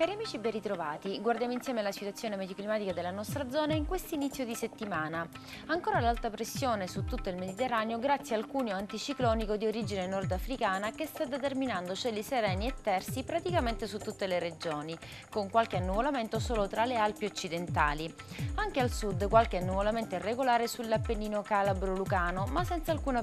Cari amici, ben ritrovati. Guardiamo insieme la situazione meteoclimatica della nostra zona in questo inizio di settimana. Ancora l'alta pressione su tutto il Mediterraneo grazie al cuneo anticiclonico di origine nordafricana che sta determinando cieli sereni e tersi praticamente su tutte le regioni, con qualche annuvolamento solo tra le Alpi occidentali. Anche al sud qualche annuvolamento irregolare sull'Appennino calabro-lucano, ma senza alcuna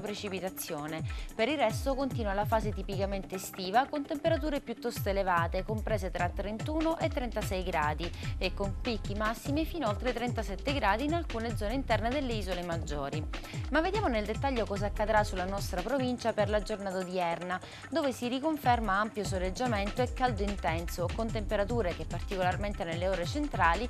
precipitazione. Per il resto continua la fase tipicamente estiva con temperature piuttosto elevate, comprese tra 31 31 e 36 gradi e con picchi massimi fino a oltre 37 gradi in alcune zone interne delle isole maggiori. Ma vediamo nel dettaglio cosa accadrà sulla nostra provincia per la giornata odierna, dove si riconferma ampio soleggiamento e caldo intenso, con temperature che particolarmente nelle ore centrali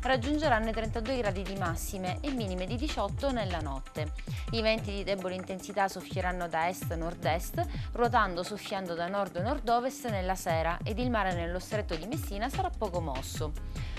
raggiungeranno i 32 gradi di massime e minime di 18 nella notte. I venti di debole intensità soffieranno da est-nord-est, ruotando soffiando da nord-nord-ovest nella sera ed il mare nello stretto di Messina mattina sarà poco mosso.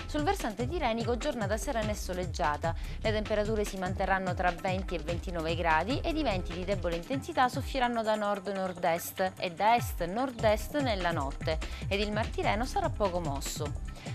Sul versante tirenico giornata serena e soleggiata, le temperature si manterranno tra 20 e 29 gradi ed i venti di debole intensità soffieranno da nord-nord-est e da est-nord-est nella notte ed il Mar Tireno sarà poco mosso.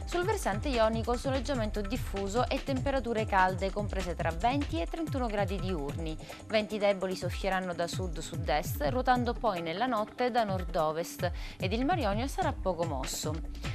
Sul versante ionico soleggiamento diffuso e temperature calde comprese tra 20 e 31 gradi diurni. Venti deboli soffieranno da sud-sud-est, ruotando poi nella notte da nord-ovest ed il Mar Ionio sarà poco mosso.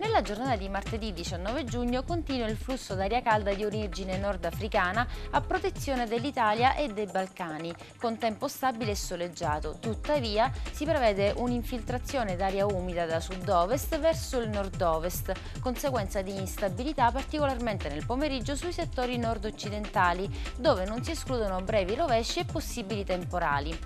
Nella giornata di martedì 19 giugno continua il flusso d'aria calda di origine nordafricana a protezione dell'Italia e dei Balcani, con tempo stabile e soleggiato. Tuttavia si prevede un'infiltrazione d'aria umida da sud-ovest verso il nord-ovest, conseguenza di instabilità particolarmente nel pomeriggio sui settori nord-occidentali, dove non si escludono brevi rovesci e possibili temporali.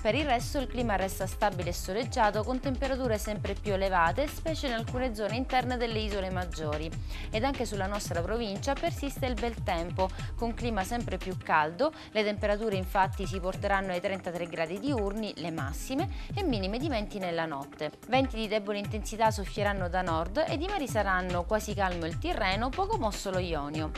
Per il resto il clima resta stabile e soleggiato con temperature sempre più elevate, specie in alcune zone interne delle isole maggiori ed anche sulla nostra provincia persiste il bel tempo con clima sempre più caldo, le temperature infatti si porteranno ai 33 gradi diurni, le massime, e minime di venti nella notte. Venti di debole intensità soffieranno da nord ed i mari saranno quasi calmo il Tirreno, poco mosso lo Ionio.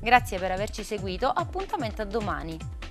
Grazie per averci seguito, appuntamento a domani!